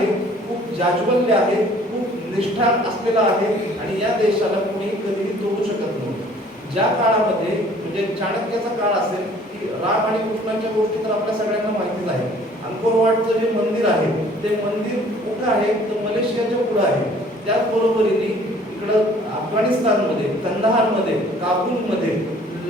आहे खूप जाज्वल्य आहे खूप निष्ठा असलेला आहे आणि या देशाला कोणी कधीही तोडू शकत नव्हतं ज्या काळामध्ये म्हणजे चाणक्याचा काळ असेल की राम आणि कृष्णाच्या गोष्टी तर आपल्या सगळ्यांना माहितीच आहे अंकोरवाडचं जे मंदिर आहे ते मंदिर कुठं आहे? तर मलेशियाच्या पुढं आहे. त्याच बरोबरीने इकडं अफगाणिस्तानमध्ये कंदहारमध्ये काबूलमध्ये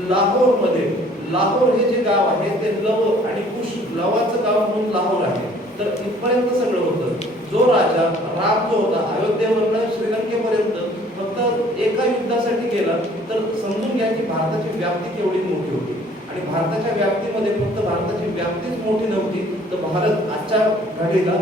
लाहोरमध्ये लाहोर हे जे गाव आहे ते लव आणि कुश लवाचं गाव म्हणून लाहोर आहे. तर इथपर्यंत सगळं होतं. जो राजा राम जो होता अयोध्येवरनं श्रीलंकेपर्यंत फक्त एका युद्धासाठी गेला तर समजून घ्या की भारताची व्याप्ती केवढी मोठी होती. आणि भारताच्या व्याप्तीमध्ये फक्त भारताची व्याप्तीच मोठी नव्हती तर भारत आजच्या घडीला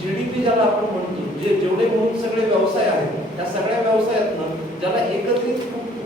जी डी पी ज्याला आपण म्हणतो जे जेवढे म्हणून सगळे व्यवसाय आहेत त्या सगळ्या व्यवसायातनं ज्याला एकत्रित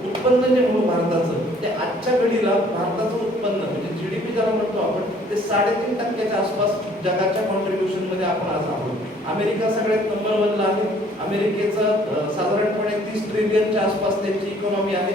उत्पन्न जे म्हणून भारताचं ते आजच्या घडीला भारताचं उत्पन्न म्हणजे किती जण म्हणतो आपण ते साडेतीन टक्क्याच्या आसपास जगाच्या कॉन्ट्रीब्युशनमध्ये आपण आज आहोत. अमेरिका सगळ्यात नंबर वनला आहे. अमेरिकेचं साधारणपणे तीस ट्रिलियनच्या आसपास त्यांची इकॉनॉमी आहे.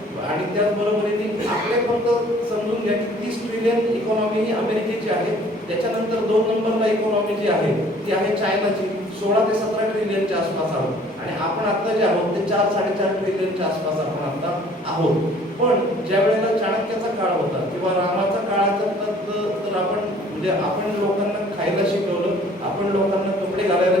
आणि त्याचबरोबरीने आपले फक्त समजून घ्या की तीस ट्रिलियन इकॉनॉमी ही अमेरिकेची आहे. त्याच्यानंतर दोन नंबरला इकॉनॉमी जी आहे ती आहे चायनाची. सोळा ते सतरा ट्रिलियनच्या आसपास आहोत. आणि आपण आता जे आहोत ते चार साडेचार ट्रिलियनच्या आसपास आपण आता आहोत. पण ज्या वेळेला चाणक्याचा काळ होता किंवा रामाचा काळ तर- आपण म्हणजे आपण लोकांना खायला शिकवलं आपण लोकांना कपडे घालायला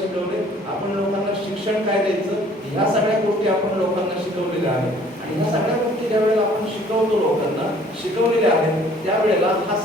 शिकवले आपण लोकांना शिक्षण काय द्यायचं ह्या सगळ्या गोष्टी आपण लोकांना शिकवलेल्या आहेत. आणि ह्या सगळ्या गोष्टी ज्या वेळेला आपण शिकवतो लोकांना शिकवलेल्या आहेत त्यावेळेला हा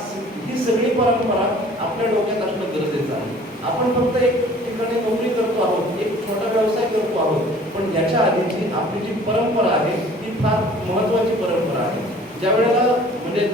ही सगळी परंपरा आपल्या डोक्यात असणं गरजेचं आहे. आपण फक्त एक ठिकाणी नोकरी करतो आहोत एक छोटा व्यवसाय करतो आहोत पण याच्या आधीची आपली जी परंपरा आहे फार महत्वाची परंपरा आहे. ज्या वेळेला म्हणजे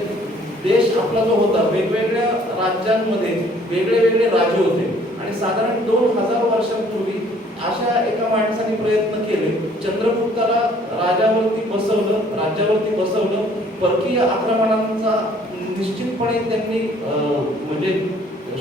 देश आपला जो होता वेगवेगळ्या राज्यांमध्ये वेगळे वेगळे राजे होते. आणि साधारण दोन हजार वर्षांपूर्वी अशा एका माणसाने प्रयत्न केले. चंद्रगुप्ताला राजावरती बसवलं राज्यावरती बसवलं. परकीय आक्रमणांचा निश्चितपणे त्यांनी अं, म्हणजे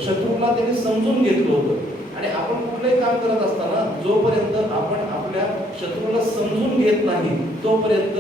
शत्रूला त्यांनी समजून घेतलं होतं. आणि आपण कुठलंही काम करत असताना जोपर्यंत आपण आपल्या शत्रूला समजून घेत नाही तोपर्यंत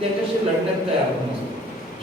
त्याच्याशी लढण्यात तयार होत नसतो.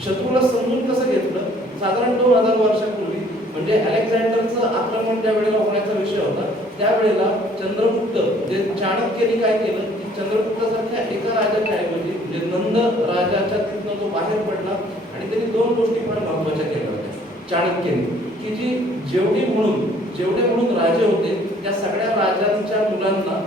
शत्रूला समजून कसं घेतलं? साधारण दोन हजार वर्षापूर्वी म्हणजे अलेक्झांडरचं आक्रमण ज्या वेळेला होण्याचा विषय होता त्यावेळेला चंद्रगुप्त म्हणजे चाणक्याने काय केलं? की चंद्रगुप्तासारख्या एका राजाच्या ऐवजी म्हणजे नंद राजाच्या तिथनं तो बाहेर पडला आणि त्यांनी दोन गोष्टी फार महत्त्वाच्या केल्या होत्या. चाणक्याने की जी जेवढी म्हणून जेवढे म्हणून राजे होते त्या सगळ्या राजांच्या मुलांना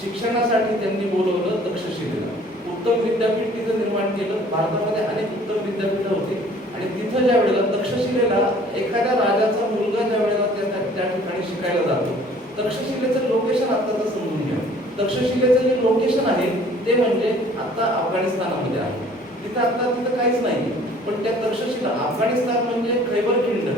शिक्षणासाठी त्यांनी बोलवलं तक्षशिलेला उत्तम विद्यापीठ तिथं निर्माण केलं. भारतामध्ये अनेक उत्तम विद्यापीठ होती. आणि तिथं ज्या वेळेला तक्षशिलेला एखाद्या राजाचा मुलगा ज्या वेळेला त्या त्या- त्या ठिकाणी शिकायला जातो तक्षशिलेचं लोकेशन आत्ताचं समजून घ्या. तक्षशिलेचं जे लोकेशन आहे ते म्हणजे आता अफगाणिस्तानामध्ये आहे. तिथं आता तिथं काहीच नाही पण त्या तक्षशिला अफगाणिस्तान म्हणजे खैबर खिंड.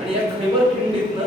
आणि या खैबर खिंडीतनं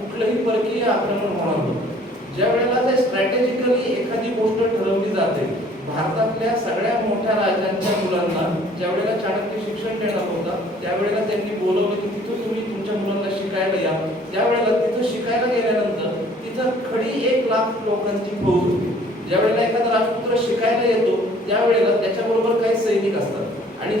कुठलंही परकीय आक्रमण होणार होतं ज्या वेळेला ते स्ट्रॅटेजिकली एखादी गोष्ट ठरवली जाते भारतातल्या सगळ्या मोठ्या राजांच्या मुलांना ज्या वेळेला चाणक्य शिक्षण देणार होता त्यावेळेला त्यांनी बोलवलं की तिथून तुम्ही तुमच्या मुलांना शिकायला या. त्यावेळेला तिथं शिकायला गेल्यानंतर तिथं खडी एक लाख लोकांची फौज होती. ज्या वेळेला एखादा राजपुत्र शिकायला येतो त्यावेळेला त्याच्याबरोबर काही सैनिक असतात. आणि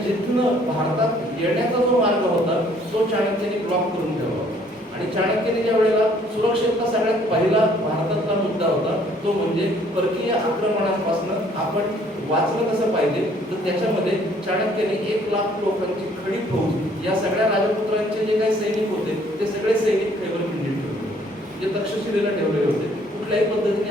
जिथनं भारतात येण्याचा जो मार्ग होता तो चाणक्याने ब्लॉक करून ठेवला. आणि चाणक्यने ज्या वेळेला सुरक्षेचा सगळ्यात पहिला भारतातला मुद्दा होता तो म्हणजे परकीय आक्रमणापासून आपण वाचलं कसं पाहिजे तर त्याच्यामध्ये चाणक्याने एक लाख लोकांची खडी फौज या सगळ्या राजपुत्रांचे जे काही सैनिक होते ते सगळे सैनिक खैबर खिंडीत ठेवले होते. जे तक्षशिलेला ठेवलेले होते. कुठल्याही पद्धतीने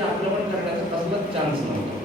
आक्रमण करण्याचा कसलाच चान्स नव्हता.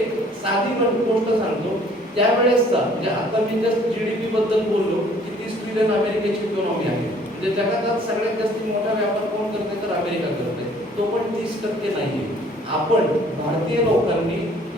एक साधी गोष्ट सांगतो त्यावेळेसचा म्हणजे आता मी जस्ट जीडीपी बद्दल बोललो की तीस ट्रिलियन अमेरिकेची इकॉनॉमी आहे. म्हणजे जगात सगळ्यात जास्त मोठा व्यापार कोण करते तर अमेरिका करते तो पण तीस टक्के नाहीये. आपण भारतीय लोकांनी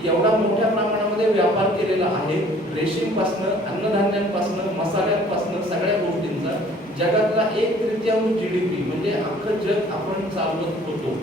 एवढा मोठ्या प्रमाणामध्ये व्यापार केलेला आहे. रेशीमपासनं अन्नधान्यांपासनं मसाल्यांपासनं सगळ्या गोष्टींचा जगातला एक तृतीयांश जीडीपी म्हणजे अख्खं जग आपण चालवत होतो.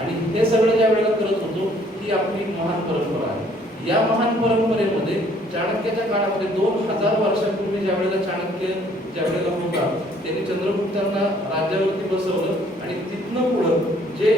आणि हे सगळं ज्या वेळेला करत होतो ही आपली महान परंपरा आहे. या महान परंपरेमध्ये चाणक्याच्या काळामध्ये दोन हजार वर्षापूर्वी ज्या वेळेला चाणक्य ज्या वेळेला होता त्यांनी चंद्रगुप्तांना राज्यावरती बसवलं आणि तिथनं पुढं जे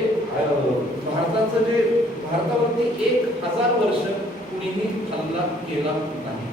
भारताचं जे भारतावरती एक हजार वर्ष कुणीही हल्ला केला नाही.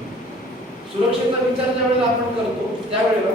सुरक्षेचा विचार ज्या वेळेला आपण करतो त्यावेळेला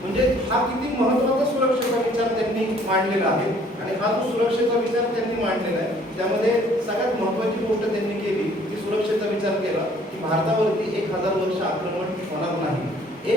म्हणजे हा किती महत्त्वाचा सुरक्षेचा विचार त्यांनी मांडलेला आहे आणि हा जो सुरक्षेचा विचार त्यांनी मांडलेला आहे त्यामध्ये सगळ्यात महत्वाची गोष्ट त्यांनी केली की सुरक्षेचा विचार केला की भारतावरती एक हजार वर्ष आक्रमण होणार नाही. हे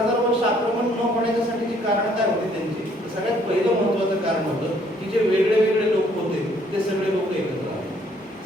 हजार वर्ष आक्रमण न होण्याच्यासाठी जी कारण काय होती त्यांची? सगळ्यात पहिलं महत्वाचं कारण होतं की जे वेगळे वेगळे लोक होते ते सगळे लोक एकत्र आले.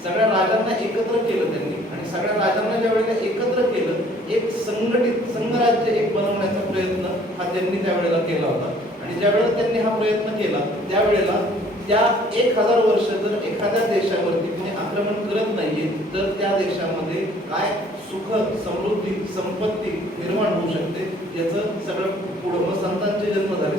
सगळ्या राजांना एकत्र केलं त्यांनी. आणि सगळ्या राजांना ज्या वेळेला एकत्र केलं एक संघटित संघराज्य एक बनवण्याचा प्रयत्न हा त्यांनी त्यावेळेला केला होता. आणि ज्यावेळेला त्यांनी हा प्रयत्न केला त्यावेळेला त्या एक हजार वर्ष जर एखाद्या देशावरती कोणी आक्रमण करत नाहीये तर त्या देशामध्ये काय सुख समृद्धी संपत्ती निर्माण होऊ शकते. याचं सगळं पुढं मग संतांचे जन्म झाले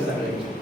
सगळ्यांचे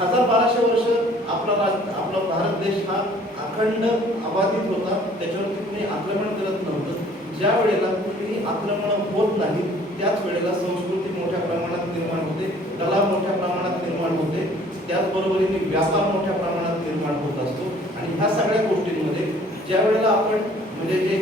हजार बाराशे वर्ष आपला राज आपला भारत देश हा अखंड अबाधित होता. त्याच्यावरती कुणी आक्रमण करत नव्हतं. ज्या वेळेला कुठलीही आक्रमण होत नाही त्याच वेळेला संस्कृती मोठ्या प्रमाणात निर्माण होते कला मोठ्या प्रमाणात निर्माण होते. त्याचबरोबरीने व्यापार मोठ्या प्रमाणात निर्माण होत असतो. आणि ह्या सगळ्या गोष्टींमध्ये ज्या वेळेला आपण म्हणजे जे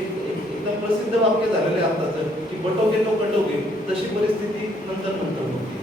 प्रसिद्ध वाक्य झालेले आताच की बटोके तो कटोके तशी परिस्थिती नंतर नंतर होती.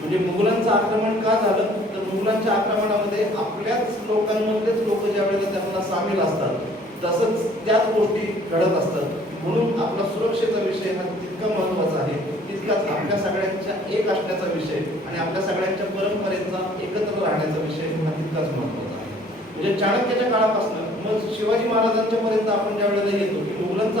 म्हणजे मुघलांचं आक्रमण का झालं? तर मुघलांच्या आक्रमणामध्ये आपल्याच लोकांमधलेच लोक ज्या वेळेला त्यांना सामील असतात तसंच त्याच गोष्टी घडत असतात. म्हणून आपला सुरक्षेचा विषय हा तितका महत्त्वाचा आहे तितकाच आपल्या सगळ्यांच्या एक असण्याचा विषय आणि आपल्या सगळ्यांच्या परंपरेचा एकत्र राहण्याचा विषय हा तितकाच महत्त्वाचा आहे. म्हणजे चाणक्याच्या काळापासून मग शिवाजी महाराजांच्या पर्यंत आपण ज्या वेळेला येतो की मुघलांचं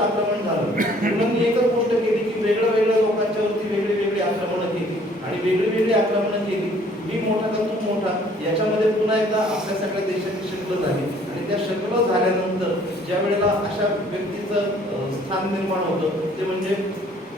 आक्रमण झालं. मुलांनी एकच गोष्ट केली की वेगळं वेगळ्या लोकांच्यावरती वेगळी वेगळी आक्रमणं केली. आणि वेगळी वेगळी आक्रमणं केली. मी मोठा का तू मोठा? याच्यामध्ये पुन्हा एकदा आपल्या सगळ्या देशाची शकल झाली. आणि त्या शकलं झाल्यानंतर ज्या वेळेला अशा व्यक्तीचं स्थान निर्माण होतं ते म्हणजे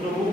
प्रभू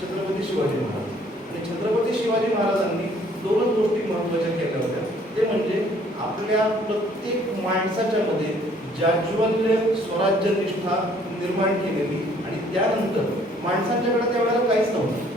छत्रपती शिवाजी महाराज. आणि छत्रपती शिवाजी महाराजांनी दोनच गोष्टी महत्त्वाच्या केल्या होत्या. ते म्हणजे आपल्या प्रत्येक माणसाच्या मध्ये जाज्वल्य स्वराज्य निष्ठा निर्माण केलेली आणि त्यानंतर माणसांच्याकडे त्यावेळेला काहीच नव्हतं.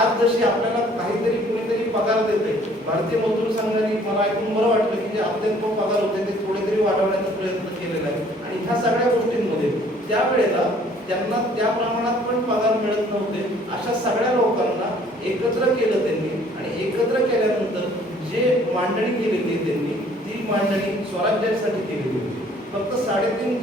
आज जशी आपल्याला काहीतरी कुणीतरी पगार देते भारतीय मजदूर संघाने मला ऐकून बरं वाटलं की जे अत्यंत पगार होते ते थोडे तरी वाढवण्याचा प्रयत्न केलेला आहे. आणि ह्या सगळ्या गोष्टींमध्ये त्यावेळेला त्यांना त्या प्रमाणात पण पगार मिळत नव्हते. अशा सगळ्या लोकांना एकत्र केलं त्यांनी आणि एकत्र केल्यानंतर जे मांडणी केलेली आहे त्यांनी ती मांडणी स्वराज्यासाठी केलेली होती? फक्त साडेतीन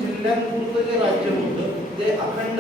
जिल्ह्यांपुरतं जे राज्य होतं ते अखंड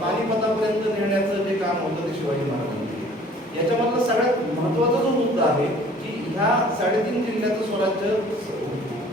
पानिपतापर्यंत नेण्याचं जे काम होतं ते शिवाजी महाराजांनी केलं. याच्यामधला सगळ्यात महत्त्वाचा जो मुद्दा आहे की ह्या साडेतीन जिल्ह्याचं स्वराज्य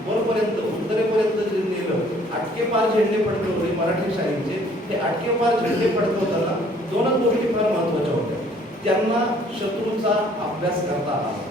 वरपर्यंत उत्तरेपर्यंत जे नेलं आटके पार झेंडे फडकवले मराठी शाळेचे ते आटकेपार झेंडे फडकवताना दोनच गोष्टी फार महत्त्वाच्या होत्या. त्यांना शत्रूचा अभ्यास करता आला.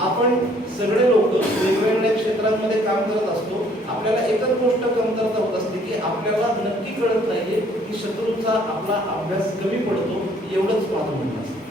आपण सगळे लोक वेगवेगळ्या क्षेत्रांमध्ये काम करत असतो आपल्याला एकच गोष्ट कमतरता होत असते की आपल्याला नक्की कळत नाहीये की शत्रूचा आपला अभ्यास कमी पडतो एवढंच माझं म्हणणं असतं.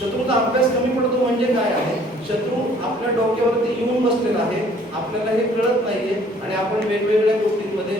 शत्रूचा अभ्यास कमी पडतो म्हणजे काय आहे? शत्रू आपल्या डोक्यावरती येऊन बसलेला आहे आपल्याला हे कळत नाहीये आणि आपण वेगवेगळ्या गोष्टींमध्ये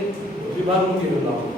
विभागून गेलेलो आहोत.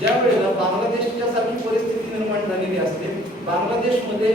ज्या वेळेला बांगलादेशच्या सारखी परिस्थिती निर्माण झालेली असते बांगलादेशमध्ये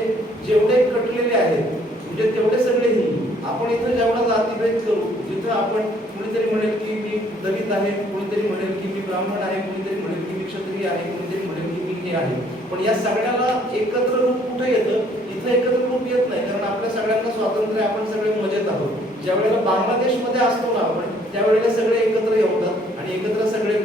जेवढे कटलेले आहेत म्हणजे तेवढे सगळे हिंदू आपण इथं जेवढा जातीभेद करू जिथं आपण कुणीतरी म्हणेल की मी दलित आहे कुणीतरी म्हणेल की मी ब्राह्मण आहे कुणीतरी म्हणेल की मी क्षत्रिय आहे कुणीतरी म्हणेल की मी हे आहे. पण या सगळ्याला एकत्र रूप कुठे येतं? इथं एकत्र रूप येत नाही कारण आपल्या सगळ्यांना स्वातंत्र्य आपण सगळे मजेत आहोत. ज्या वेळेला बांगलादेशमध्ये असतो ना आपण त्यावेळेला सगळे एकत्र येतात आणि एकत्र सगळे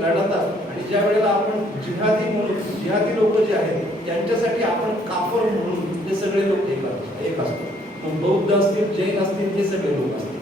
लढतात आणि ज्या वेळेला आपण जिहादी म्हणून जिहादी लोक जे आहेत त्यांच्यासाठी आपण काफर म्हणून ते सगळे लोक एक असतात- एक असतो मग बौद्ध असतील जैन असतील ते सगळे लोक असतील.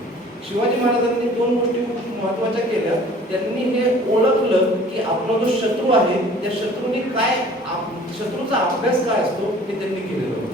शिवाजी महाराजांनी दोन गोष्टी महत्त्वाच्या केल्या. त्यांनी हे ओळखलं की आपला जो शत्रू आहे त्या शत्रूने काय शत्रूचा अभ्यास काय असतो हे त्यांनी केलेलं होतं.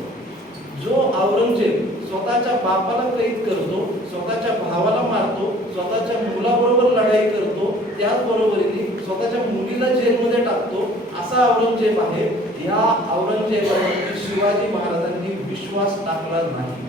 जो औरंगजेब स्वतःच्या बापाला कैद करतो स्वतःच्या भावाला मारतो स्वतःच्या मुलाबरोबर लढाई करतो त्याचबरोबरीने स्वतःच्या मुलीला जेलमध्ये टाकतो असा औरंगजेब आहे. या औरंगजेबावरती शिवाजी महाराजांनी विश्वास टाकला नाही.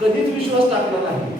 कधीच विश्वास टाकला नाही.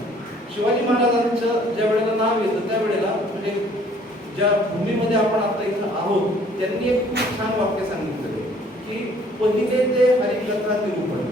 शिवाजी महाराजांचं ज्या वेळेला नाव येतं त्यावेळेला म्हणजे ज्या भूमीमध्ये आपण आता इथं आहोत त्यांनी एक खूप छान वाक्य सांगितलं की पहिले ते हरिकथा निरूपण.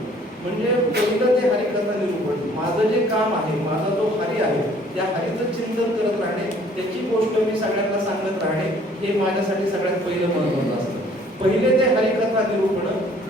म्हणजे पहिलं ते हरिकथा निरूपण. माझं जे काम आहे माझा जो हरी आहे त्या हरीचं चिंतन करत राहणे त्याची गोष्ट मी सगळ्यांना सांगत राहणे हे माझ्यासाठी सगळ्यात पहिलं महत्वाचं असतं. पहिले ते हरिकथा निरूपण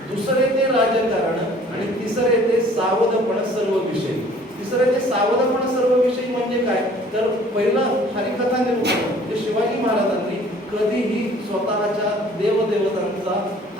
दुसरे ते राजकारण आणि तिसरं येते सावधपण सर्व विषय. तिसरं येते सावधपण सर्व विषय म्हणजे काय? तर पहिलं हरिकथा निरूपण म्हणजे शिवाजी महाराजांनी कधीही स्वतःच्या देवदेवतांचा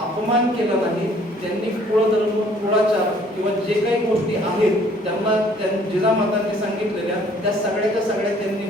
अपमान केला नाही. त्यांनी कुळधर्म कुळाचार किंवा जे काही गोष्टी आहेत त्यांना त्यां जिजामातांनी सांगितलेल्या त्या सगळ्याच्या सगळ्या त्यांनी